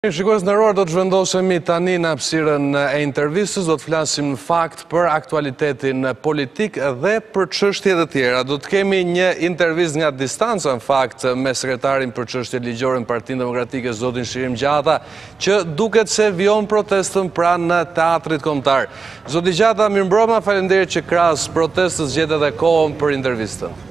Mirë shikues të nderuar do të zhvendosemi tani në hapësirën e intervistës, do të flasim në fakt për aktualitetin politik dhe për çështje të tjera. Do të kemi një intervistë nga distanca në fakt me sekretarin për çështje ligjore në Partinë Demokratike Zotin Çlirim Gjata, që duket se vijon protestën pranë Teatrit Kombëtar. Zoti Gjata, mirëmbrëma, faleminderit që krahas protestës gjetët edhe kohën për intervistën.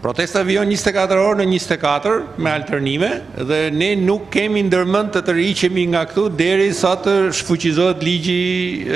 Protesta vijon njëzet e katër orë në njëzet e katër me alternime dhe ne nuk kemi ndërmend të tërhiqemi nga këtu derisa të shfuqizohet ligji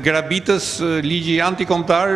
grabitës, ligji antikombëtar,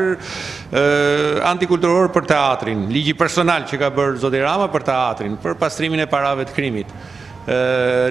antikulturor për teatrin, ligji personal që ka bërë zoti Rama për teatrin, për pastrimin e parave të krimit.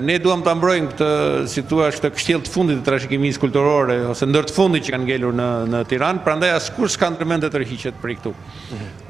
Ne duam ta mbrojmë këtë, si të thuash, këtë kështjellë të fundit të trashëgimisë kulturore ose ndër të fundit që kanë ngelur në Tiranë, prandaj askush s'ka ndërmend të tërhiqet prej këtu.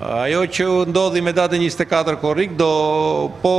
Ajo që ndodhi me datën 24 korrik do po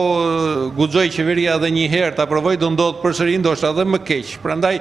guxoi qeveria edhe një herë ta provojë do ndodh përsëri ndoshta edhe më keq. Prandaj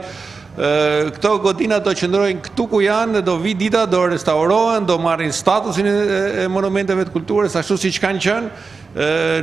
këto godina do qëndrojnë këtu ku janë, do vi dita, do restaurohen, do marrin statusin e monumenteve të kulturës ashtu siç kanë qenë.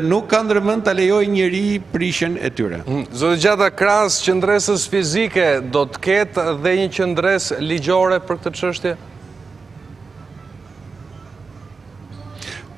Nuk ka ndërmend ta lejojë njeri prishjen e tyre. Zoti Gjata, krahas qëndresës fizike, do të ketë dhe një qëndresë ligjore për këtë çështje?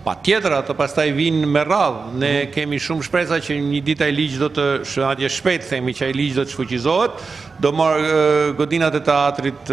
Patjetër, ato pastaj vijnë me radhë. Ne mhm. kemi shumë shpresa që një ditë ai ligj do të, madje shpejt themi që ai ligj do të shfuqizohet, Do marrë godinat e Teatrit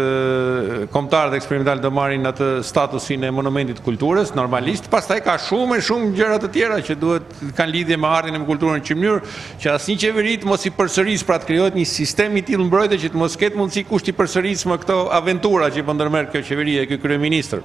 Kombëtar dhe Eksperimental do marrin atë statusin e monumentit të kulturës, normalisht. Pastaj ka shumë e shumë gjëra të tjera që duhet kanë lidhje me artin e me kulturën në mënyrë që asnjë qeveri të mos i përsërisë, pra të krijohet një sistem i tillë mbrojtje që të mos ketë mundësi kush t'i përsërisë më këto aventura që po ndërmerr kjo qeveri e ky kryeministër.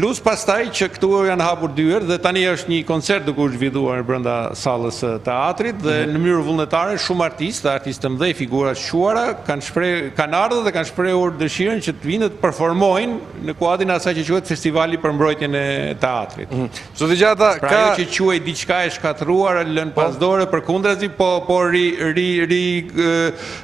Plus pastaj që këtu janë hapur dyert dhe tani është një koncert duke u zhvilluar brenda sallës së teatrit dhe në mënyrë vullnetare shumë artistë, artistë të mëdhenj, figura të shquara kanë shpreh, kanë ardhur dhe kanë shprehur dëshirën që të vinë të performojnë në kuadrin e asaj që quhet Festivali për Mbrojtjen e Teatrit. Zoti Gjata, ka... Pra ajo që quhej diçka e shkatërruar, lënë pas dore, përkundrazi po po ri ri ri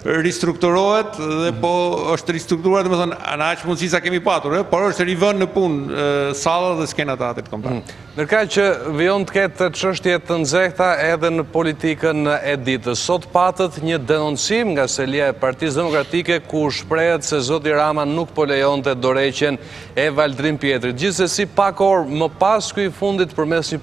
ristrukturohet dhe po është ristrukturuar domethënë në aq mundësi sa kemi patur, eh, por është rivënë në punë eh, salla dhe skena e Teatrit Kombëtar. Mm. Ndërkaq vijon të ketë çështje të nxehta edhe në politikën e ditës. Sot patët një denoncim nga selia e Partisë Demokratike ku shprehet se Zoti Rama nuk po lejonte dorëheqjen e Valdrin Pjetrit. Gjithsesi pak orë më pas ky i fundit përmes një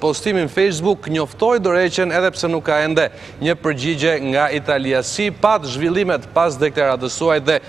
postimi në Facebook njoftoi dorëheqjen edhe pse nuk ka ende Një përgjigje nga Italia. Si i patë zhvillimet pas deklaratës suaj dhe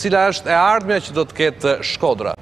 cila është e ardhmja që do të ketë Shkodra?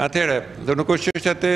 Atëherë, dhe nuk është çështja te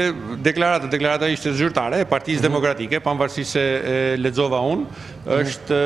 deklarata, deklarata ishte zyrtare e Partisë mhm. Demokratike, pavarësisht se e lexova unë, mhm. është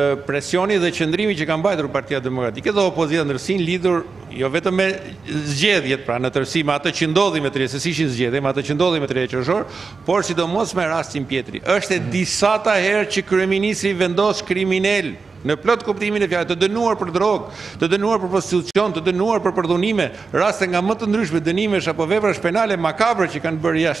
presioni dhe qëndrimi që ka mbajtur Partia Demokratike dhe opozita në tërësi lidhur Jo vetëm me zgjedhjet, pra në tërësi me atë që ndodhi me tre, se s'ishin zgjedhje, me atë që ndodhi me tre qershor, por sidomos me rastin Pjetri. Është e disata herë që kryeministri vendos kriminelë, në plot kuptimin e fjalës, të dënuar për drogë, të dënuar për prostitucion, të dënuar për përdhunime, raste nga më të ndryshmet, dënimesh apo veprash penale makabre që kanë bërë jashtë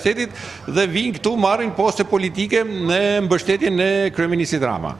shtetit dhe vijnë këtu marrin poste politike me mbështetjen e kryeministrit Rama.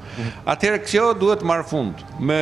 Atëherë kjo duhet të marrë fund. Me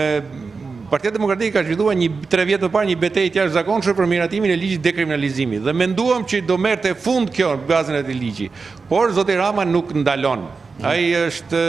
Partia Demokratike ka zhvilluar një tre vjet më parë një betejë të jashtëzakonshme për miratimin e ligjit të dekriminalizimit dhe menduam që do merrte fund kjo në bazën e atij ligji. Por zoti Rama nuk ndalon. Mm. Ai është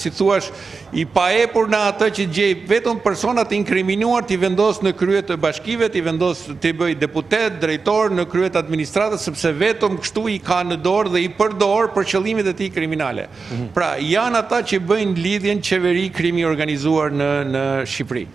si thuash i paepur në atë që gjen vetëm persona të inkriminuar t'i vendosë në krye të bashkive, t'i vendosë t'i bëjë deputetë, drejtorë në krye të administratës sepse vetëm kështu i ka në dorë dhe i përdor për qëllimet e tij kriminale. Pra janë ata që bëjnë lidhjen qeveri krim i organizuar në në Shqipëri.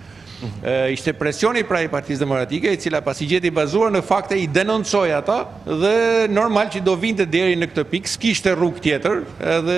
Ishte presioni pra i Partisë Demokratike, e cila pasi gjeti bazuar në fakte i denoncoi ata dhe normal që do vinte deri në këtë pikë, s'kishte rrugë tjetër, edhe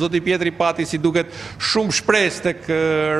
zoti Pjetri pati si duket shumë shpresë tek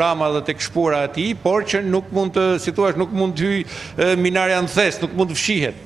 Rama dhe tek shpura e tij, por që nuk mund të, si thuash, nuk mund të hyjë minarja në thes, nuk mund të fshihet.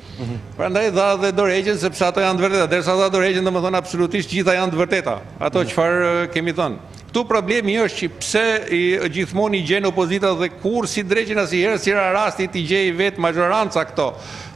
Prandaj dha dhe dorëheqjen sepse ato janë të vërteta. Derisa dha dorëheqjen, domethënë absolutisht të gjitha janë të vërteta. Ato mm. çfarë mm. kemi thënë. Këtu problemi është që pse i, gjithmonë i gjen opozita dhe kurrë si dreqin asnjëherë s'i ra rasti t'i gjejë vetë mazhoranca këto.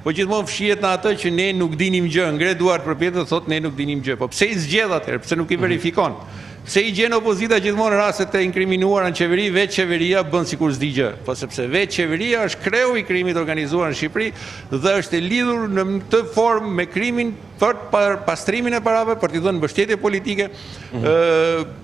Po gjithmonë fshihet në atë që ne nuk dinim gjë, ngre duart përpjetë dhe thotë ne nuk dinim gjë. Po pse i zgjedh atëherë? Pse nuk i mhm. verifikon? Mm -hmm. Pse i gjen opozita gjithmonë rastet e inkriminuara në qeveri, vetë qeveria bën sikur s'di gjë? Po sepse vetë qeveria është kreu i krimit të organizuar në Shqipëri dhe është e lidhur në këtë formë me krimin për pastrimin e parave, për t'i dhënë mbështetje politike,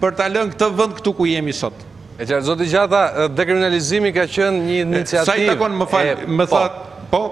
për ta lënë këtë vend këtu ku jemi sot. E qartë. Zoti Gjata, dekriminalizimi ka qenë një iniciativë e Sa i takon, më fal, më thatë, po?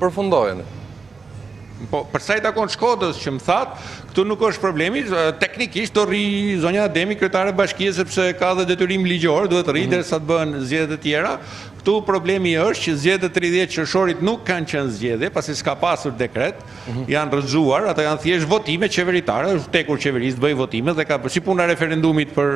Përfundojeni. Po, për sa i takon Shkodrës që më thatë, këtu nuk është problemi, teknikisht do rri zonja Ademi kryetare bashkie, sepse ka dhe detyrim ligjor, duhet të rrijë mm -hmm. derisa të bëhen zgjedhjet e tjera. Këtu problemi është që zgjedhjet e 30 qershorit nuk kanë qenë zgjedhje, pasi s'ka pasur dekret, mm -hmm. janë rrëzuar, ato janë thjesht votime qeveritare, i është tekur qeverisë të bëjë votime dhe ka si puna referendumit për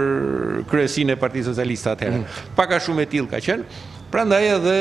kryesinë e Partisë Socialiste atëherë. Mm -hmm. Pak a shumë e tillë ka qenë. Prandaj edhe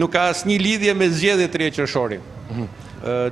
nuk ka asnjë lidhje me zgjedhjet te 30 qershorit.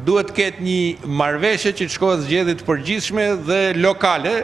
Duhet të ketë një marrëveshje që të shkohet në zgjedhje të përgjithshme dhe lokale,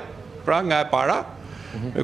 pra nga e para,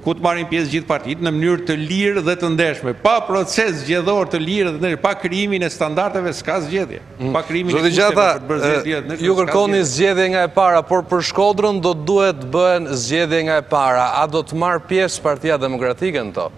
ku të marrin pjesë gjithë partitë në mënyrë të lirë dhe të ndershme. Pa proces zgjedhor të lirë dhe pa krijimin e standardeve s'ka zgjedhje. Mm. Pa krijimin e kushteve për të bërë zgjedhje. Ju kërkoni zgjedhje nga e para, por për Shkodrën do të duhet të bëhen zgjedhje nga e para. A do të marrë pjesë Partia Demokratike në to?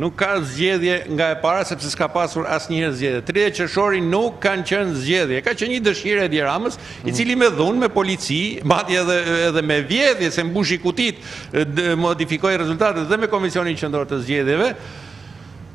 Nuk ka zgjedhje nga e para sepse s'ka pasur asnjëherë zgjedhje. 30 qershori nuk kanë qenë zgjedhje. Ka qenë një dëshirë e Edi Ramës, i mhm. cili me dhunë, me polici, madje edhe edhe me vjedhje se mbushi kutitë, modifikoi rezultatet dhe me Komisionin Qendror të Zgjedhjeve,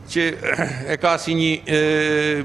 që e ka si një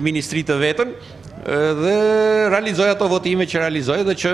ministri të vetën, Dhe realizoi ato votime që realizoi dhe që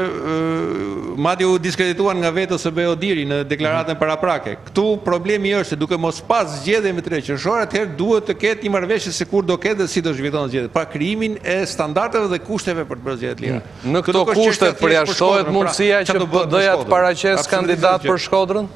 madje u diskredituan nga vetë OSBE-ODIHR-i në deklaratën paraprake. Këtu problemi është se duke mos pas zgjedhje me 30 qershor, atëherë duhet të ketë një marrëveshje se kur do ketë dhe si do zhvillohen zgjedhjet, pa krijimin e standardeve dhe kushteve për të bërë zgjedhje të lira. Në këto kushte përjashtohet mundësia që PD-ja të paraqesë kandidat për Shkodrën?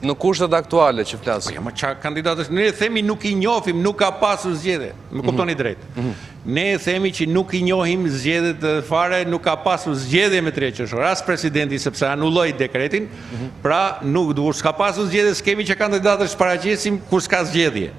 Në kushtet aktuale që flasim. Po jo, me çfarë kandidatësh? Ne themi nuk i njohim, nuk ka pasur zgjedhje. Më mhm. kuptoni drejt. Mhm. Ne themi që nuk i njohim zgjedhjet fare, nuk ka pasur zgjedhje me 30 qershor. As presidenti sepse anuloi dekretin, mhm. pra nuk duhet të ka pasur zgjedhje, s'kemi ça kandidatësh paraqesim kur s'ka zgjedhje.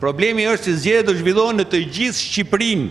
Problemi është që zgjedhjet do zhvillohen në të gjithë Shqipërinë.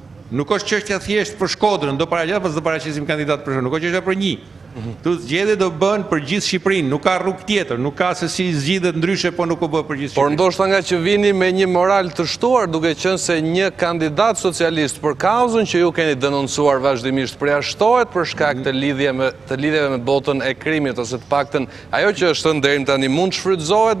Nuk është çështja thjesht për Shkodrën, do paraqesim, do paraqesim kandidat për Shkodrën, nuk është çështja për një. Këtu zgjedhjet do bëhen për gjithë Shqipërinë, nuk ka rrugë tjetër, nuk ka se si zgjidhet ndryshe po nuk u bë për gjithë Shqipërinë. Por ndoshta ngaqë vini me një moral të shtuar duke qenë se një kandidat socialist për kauzën që ju keni denoncuar vazhdimisht përjashtohet për shkak të lidhjeve me botën e krimit ose të paktën ajo që është thënë deri më tani mund të shfrytëzohet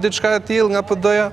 diçka e tillë nga PD-ja?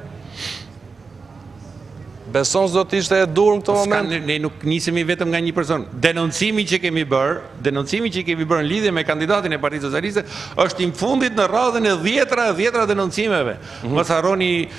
Beson se do të ishte e udhës në këtë moment? Ska, ne nuk nisemi vetëm nga një person. Denoncimi që kemi bërë, denoncimi që kemi bërë në lidhje me kandidatin e Partisë Socialiste, është i fundit në radhën e dhjetëra e dhjetëra denoncimeve. Mm -hmm. Mos harroni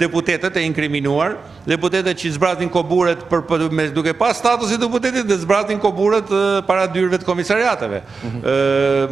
deputetët e inkriminuar, deputetët që zbraznin koburet për, për me, duke pas statusin e deputetit dhe zbraznin koburet para dyerve të komisariateve.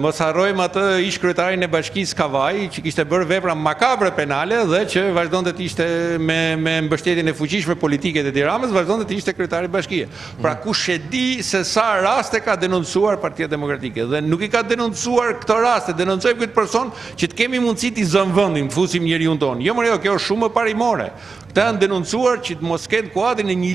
Mos harrojmë atë ish-kryetarin e bashkisë Kavajë, që kishte bërë vepra makabre penale dhe që vazhdonte të ishte me me mbështetjen e fuqishme politike të Edi Ramës, vazhdonte të ishte kryetar bashkie. Pra kush e di se sa raste ka denoncuar Partia Demokratike dhe nuk i ka denoncuar këto raste, denoncojmë këtë person që të kemi mundësi t'i zëmë vendin, të fusim njeriun tonë. Jo more jo, kjo është shumë më parimore. Këta janë denoncuar që të mos ketë kuadrin e një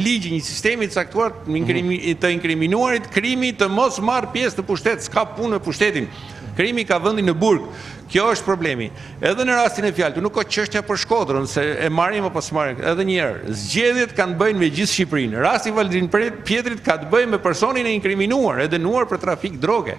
ligji, një sistemi të caktuar të inkriminuarit krimi të mos marrë pjesë në pushtet, s'ka punë me pushtetin. Krimi e ka vendin në burg. Kjo është problemi. Edhe në rastin në fjalë, këtu nuk ka çështja për Shkodrën, se e marrim apo s'marrim. Edhe një herë, zgjedhjet kanë të bëjnë me gjithë Shqipërinë. Rasti i Valdrin Pjetrit ka të bëjë me personin e inkriminuar, e dënuar për trafik droge.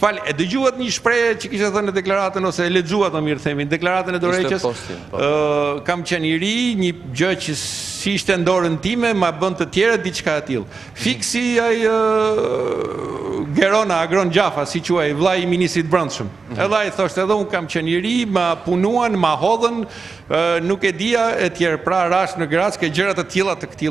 Fal, e dëgjuat, një shprehje që kishte thënë në deklaratën ose e lexuat më mirë të themi, deklaratën e Doreqës. Po. Ë uh, kam qenë i ri, një gjë që s'ishte në dorën time, ma bënë të tjerë diçka e tillë. Mhm. Fiks si ai uh, Geron, Agron Xhafaj, si quhej, vëllai i ministrit të Brendshëm. Mm -hmm. Edhe ai thoshte edhe unë kam qenë i ri, ma punuan, ma hodhën, uh, nuk e dija etj. Pra rashë në grackë, gjëra të tilla të këtij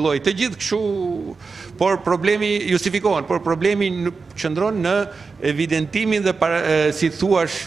lloji. Të gjithë kështu, por problemi justifikohen, por problemi qëndron në evidentimin dhe, si i thuash,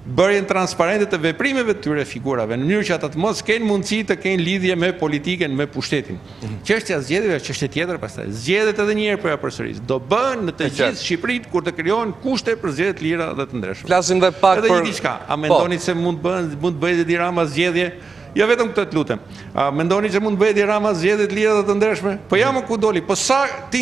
bërjen transparente të veprimeve të këtyre figurave, në mënyrë që ata të mos kenë mundësi të kenë lidhje me politikën, me pushtetin. Mhm. Çështja e zgjedhjeve është çështje tjetër pastaj. Zgjedhjet edhe një herë po jua përsëris. Do bëhen në të gjithë Shqipërinë kur të krijohen kushte për zgjedhje të lira dhe të ndershme. Flasim dhe pak për Edhe një diçka, a po. mendoni se mund të bëhen mund të bëjë Edi Rama zgjedhje Jo vetëm këtë të lutem. A mendoni se mund të bëjë Edi Rama zgjedhje të lira dhe të ndershme? Po ja ku doli, po sa të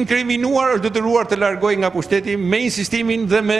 inkriminuar është detyruar të largojë nga pushteti me insistimin dhe me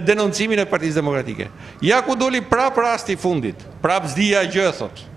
denoncimin e Partisë Demokratike. Ja ku doli prapë rasti i fundit. Prapë s'dija gjë thotë.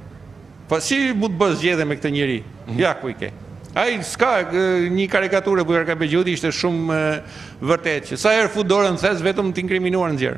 Po si mund të bësh zgjedhje me këtë njeri? Mhm. Ja ku i ke. Ai s'ka një karikaturë Bujar Kapexhiu, ishte shumë e vërtetë që sa herë fut dorën në thes vetëm të inkriminuar nxjerr.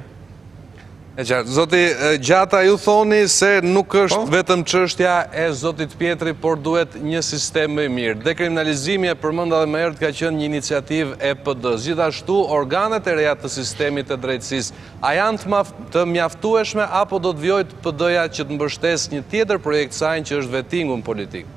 E qartë. Zoti Gjata,, ju thoni se nuk është po. vetëm çështja e zotit Pjetri, por duhet një sistem më i mirë. Dekriminalizimi e përmenda dhe më herët, ka qenë një iniciativë e PD-së. Gjithashtu, organet e reja të sistemit të drejtësisë, a janë të mjaftueshme, apo do të vijojë PD-ja që të mbështesë një tjetër projekt të sajin që është vetingun politik?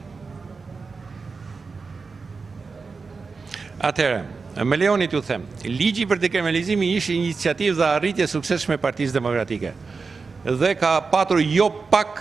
Atëherë, më lejoni t'ju them, ligji për dekriminalizimin ishte iniciativë dhe arritje e suksesshme e Partisë Demokratike dhe ka patur jo pak,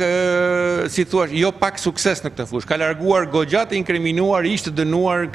si i thuash, jo pak sukses në këtë fushë. Ka larguar goxha të inkriminuar, ish të dënuar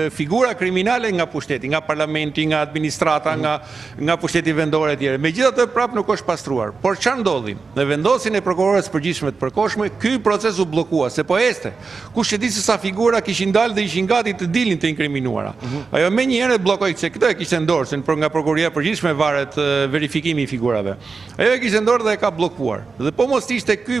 figura kriminale nga pushteti, nga parlamenti, nga administrata, mm. nga nga pushteti vendor etj. Megjithatë prapë nuk është pastruar. Por çfarë ndodhi? Me vendosjen e prokurores së përgjithshme të përkohshme, ky proces u bllokua, se po ecte. Kush e di se sa figura kishin dalë dhe ishin gati të dilnin të inkriminuara. Ajo menjëherë e bllokoi, se këtë e kishte në dorë, se nëpër, nga Prokuroria e Përgjithshme varet verifikimi i figurave. Ajo e kishte në dorë dhe e ka bllokuar. Dhe po mos të ishte ky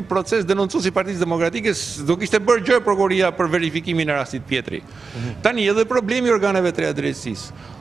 proces denoncues i Partisë Demokratike, s'do kishte bërë gjë Prokuroria për verifikimin e rastit Pjetri. Tani edhe problemi i organeve të reja të drejtësisë.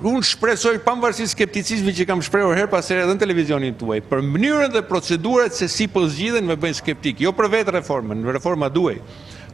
Unë shpresoj, pavarësisht skepticizmit që kam shprehur herë pas here edhe në televizionin tuaj, për mënyrën dhe procedurat se si po zgjidhen më bëjnë skeptik, jo për vetë reformën, reforma duhej.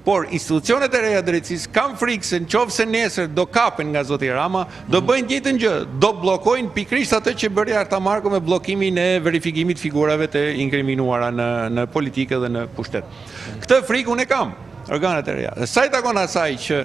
Por institucionet e reja të drejtësisë kam frikë se në qoftë se nesër do kapen nga zoti Rama, do bëjnë të njëjtën gjë, do bllokojnë pikërisht atë që bëri Arta Marku me bllokimin e verifikimit të figurave të inkriminuara në në politikë dhe në pushtet. Këtë frikë unë e kam, organet e reja. Sa i takon asaj që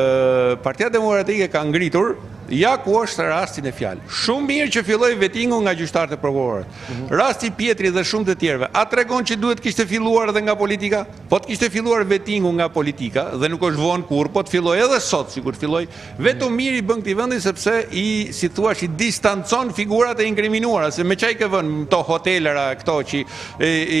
Partia Demokratike ka ngritur, ja ku është rastin e fjalë. Shumë mirë që filloi vetingu nga gjyqtarët e prokurorët. Mhm. Rasti Pjetri dhe shumë të tjerëve, a tregon që duhet të kishte filluar edhe nga politika? Po të kishte filluar vetingu nga politika dhe nuk është vonë kurrë, po të fillojë edhe sot, sikur të fillojë, Vetëm mirë i bën këtij vendi sepse i si thuash i distancon figurat e inkriminuara, se me ça i kanë vënë këto hotelerat këto që i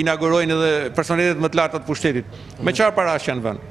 inaugurojnë edhe personalitetet më të larta të pushtetit. Me çfarë parash janë vënë?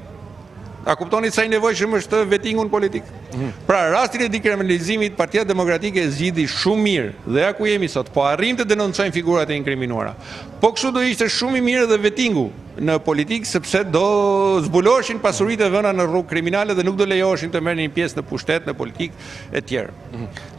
A kuptoni sa i nevojshëm është vetingu në politikë? Mhm. Pra, rastin e dekriminalizimit, Partia Demokratike e zgjidhi shumë mirë. Dhe ja ku jemi sot, po arrijmë të denoncojmë figurat e inkriminuara. Po kështu do ishte shumë i mirë edhe vetingu. në politikë sepse do zbuloheshin pasuritë e vëna në rrugë kriminale dhe nuk do lejoheshin të merrnin pjesë në pushtet, në politikë etj.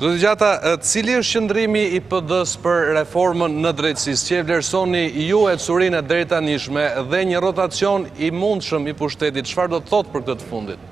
Zoti Gjata, cili është qëndrimi i PD-së për reformën në drejtësi? Si e vlerësoni ju ecurinë e deritanishme dhe një rotacion i mundshëm i pushtetit, çfarë do të thotë për këtë të fundit?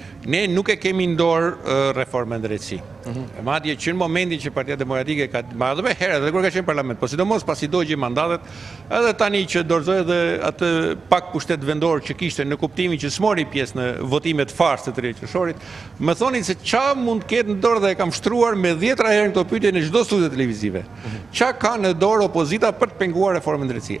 Ne nuk e kemi në dorë reformën në drejtësi. Mhm. E madje që në momentin që Partia Demokratike ka, madje dhe më herët dhe kur ka qenë në parlament, po sidomos pasi dogji mandatet, edhe tani që dorëzoi edhe atë pak pushtet vendor që kishte në kuptimin që s'mori pjesë në votimet farsë të 30 qershorit, më thoni se ça mund të ketë në dorë dhe e kam shtruar me dhjetëra herë këtë pyetje në çdo studio televizive. Mhm. Ça ka në dorë opozita për të penguar reformën në drejtësi?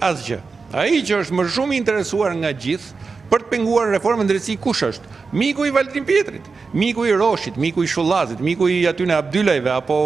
Asgjë. Ai që është më shumë i interesuar nga të gjithë për të penguar reformën në drejtësi kush është? Miku i Valdrin Pjetrit, miku i Roshit, miku i Shullazit, miku i atyre Abdylajve apo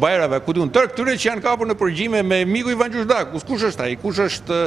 Bajrave, ku di unë, tërë këtyre që janë kapur në përgjime me miku i Vangjush Dakos, kush është ai, kush është,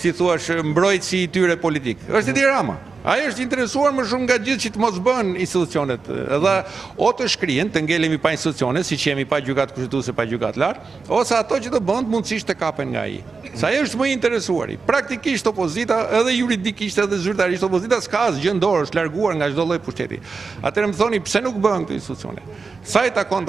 si thuash, mbrojtësi i tyre politik? Është Edi Rama. Ai është i interesuar më shumë nga të gjithë që të mos bëhen institucionet. Edhe o të shkrihen, të ngelemi pa institucione, siç jemi pa gjykatë kushtetuese, pa gjykatë të lartë, Ose ato që do bënte mundësisht të kapen nga ai. Se ai është më i interesuari. Praktikisht opozita, edhe juridikisht edhe zyrtarisht opozita s'ka asgjë në dorë, është larguar nga çdo lloj pushteti. Atëherë më thoni pse nuk bëhen këto institucione? Sa i takon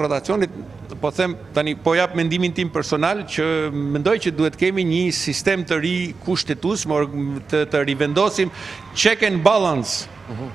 rotacionit, po them tani po jap mendimin tim personal që mendoj që duhet të kemi një sistem të ri kushtetues, të, të rivendosim check and balance. Uh -huh.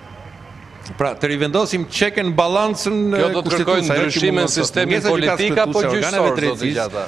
Pra, të rivendosim check and balance. Kjo do të kërkojë ndryshime në sistemin politik apo gjyqësor zoti Gjata.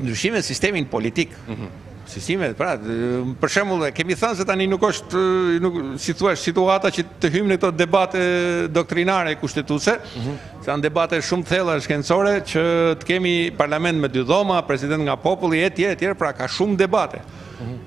Ndryshime në sistemin politik. Mhm. Sisteme, pra, për shembull, kemi thënë se tani nuk është, nuk, si të thuash, situata që të hyjmë në këto debate doktrinare e kushtetuese, mhm. se janë debate shumë të thella shkencore që të kemi parlament me dy dhoma, president nga populli etj etj, pra ka shumë debate. Mhm.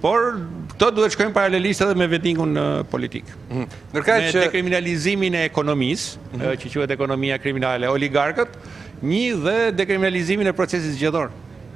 Por këto duhet të shkojnë paralelisht edhe me vettingun politik. Mhm. Ndërkaq me dekriminalizimin e ekonomisë, mhm. që quhet ekonomia kriminale, oligarkët, një dhe dekriminalizimin e procesit zgjedhor.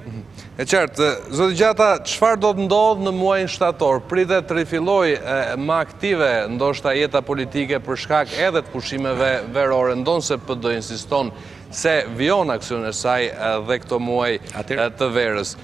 Mhm. E qartë, zoti Gjata, çfarë do të ndodhë në muajin shtator? Pritet të rifillojë më aktive, ndoshta jeta politike për shkak edhe të pushimeve verore, ndonëse PD insiston se vijon aksionin e saj dhe këto muaj të verës.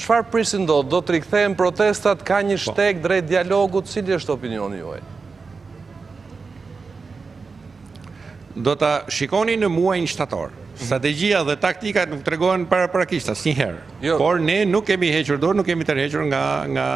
Çfarë prisni të ndodhë, do të rikthehen protestat, ka një po. shteg drejt dialogut, cili është opinioni juaj? Do ta shikoni në muajin shtator. Mhm. Strategjia dhe taktika nuk tregohen paraprakisht asnjëherë. Jo. Por ne nuk kemi hequr dorë, nuk kemi tërhequr nga, nga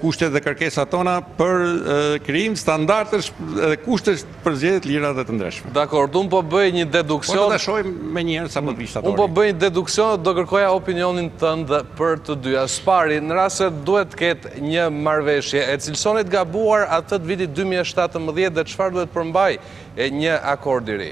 kushtet dhe kërkesa tona për krim standardesh dhe kushtesh për zgjedhje të lira dhe të ndershme. Dakord, unë po bëj një deduksion. Po do ta shohim menjëherë sapo të vijë shtatori. Unë po bëj një deduksion dhe do kërkoja opinionin tënd për të dyja. Së pari, në rast se duhet të ketë një marrëveshje, e cilësoni të gabuar atë të vitit dy mijë e shtatëmbëdhjetë dhe çfarë duhet të përmbajë një akord i ri?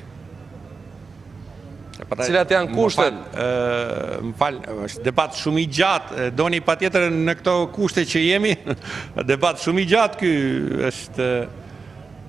Cilat janë kushtet? Më fal, është debat shumë i gjatë. Domethënë patjetër në këto kushte që jemi, debat shumë i gjatë ky është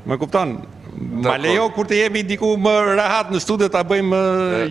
Më kupton? Ma lejo kur të jemi diku më rahat në studio ta bëjmë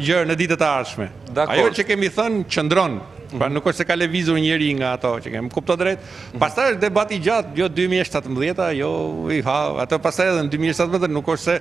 gjerë në ditët e ardhshme. Ajo që kemi thënë qëndron. Pra mhm. nuk është se ka lëvizur njeri nga ato që kemi, më kupto drejt? Mhm. Pastaj është debat i gjatë, jo 2017-a, jo i ha, ato pastaj edhe në 2017 nuk është se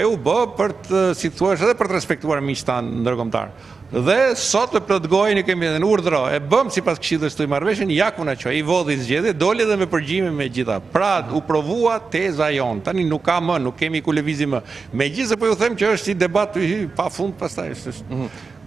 ajo u bë për të, si të thuash, edhe për të respektuar miqtë tanë ndërkombëtarë. Dhe sot me plot gojën i kemi thënë urdhro e bëmë sipas këshillës tuaj marrëveshjen ja ku na çoi i vodhi zgjedhjet doli dhe me përgjime me të gjitha pra u provua teza jonë tani nuk ka më nuk kemi ku lëvizim më megjithëse po ju them që është si debat i pa fund pastaj është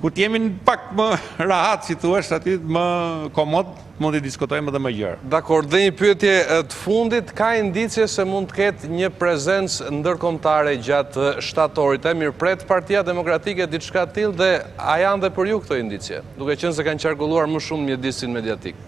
kur të jemi pak më rahat si të thuash aty më komod Mund t'i diskutojmë edhe më gjerë. Dakord, dhe një pyetje të fundit, ka indicie se mund të ketë një prezencë ndërkombëtare gjatë shtatorit? E mirëpret Partia Demokratike diçka të tillë dhe a janë dhe për ju këto indicie, duke qenë se kanë qarkulluar më shumë në mjedisin mediatik?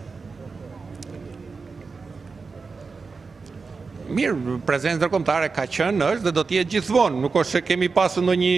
Mirë, prezencë ndërkombëtare ka qenë, është dhe do të jetë gjithmonë. Nuk është se kemi pasur ndonjë,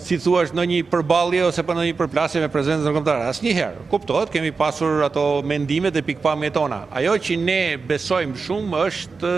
si thuash, ndonjë përballje ose për ndonjë përplasje me prezencën ndërkombëtare. Asnjëherë. Kuptohet, kemi pasur ato mendimet dhe pikëpamjet tona. Ajo që ne besojmë shumë është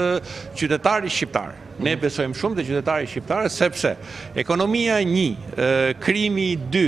qytetari shqiptar. Ne mhm. besojmë shumë te qytetari shqiptar sepse ekonomia 1, krimi 2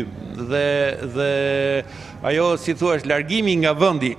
dhe dhe Ajo, si thuash, largimi nga vendi,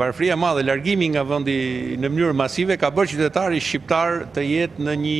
varfëria e madhe, largimi nga vendi në mënyrë masive ka bërë që qytetari shqiptar të jetë në një,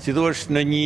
si thuash, në një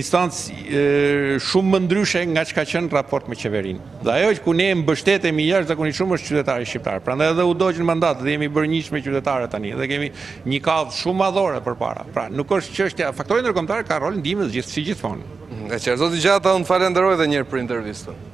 instancë shumë më ndryshe nga çka qenë në raport me qeverinë. Dhe ajo ku ne mbështetemi jashtëzakonisht shumë është qytetari shqiptar. Prandaj edhe u dogjën mandatet dhe jemi bërë njësh me qytetarët tani dhe kemi një kauzë shumë madhore përpara. Pra, nuk është çështja, faktori ndërkombëtar ka rol ndihmës gjithë si gjithmonë. E qartë, zoti Gjata, ju falenderoj edhe një herë për intervistën.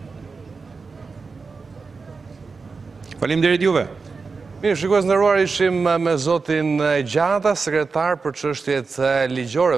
Faleminderit juve. Mirë, shikues të nderuar ishim me zotin Gjata, sekretar për çështjet ligjore.